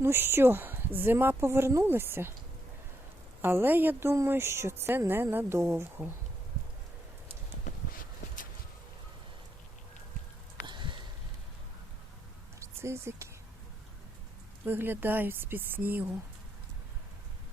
Ну що, зима повернулася, але я думаю, що це ненадовго. Нарцизики виглядають з-під снігу.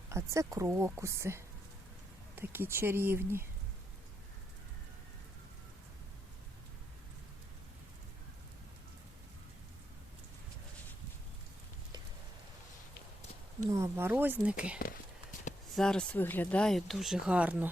А це крокуси такі чарівні. Ну, а морозники зараз виглядають дуже гарно.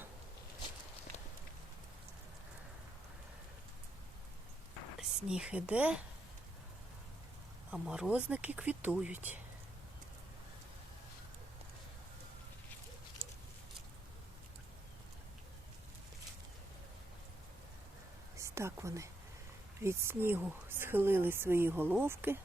Сніг іде, а морозники квітують. Ось так вони від снігу схилили свої головки.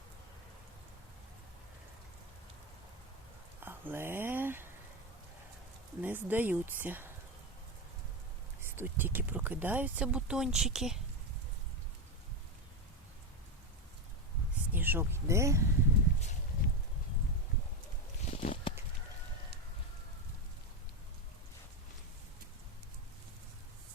Але не здаються. Ось Тут тільки прокидаються бутончики. Сніжок йде.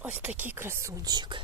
Ось такий красунчик.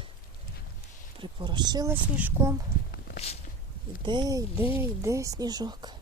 Припорошила сніжком. Іде, йде, йде сніжок.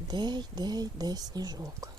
Йде, йде, йде сніжок.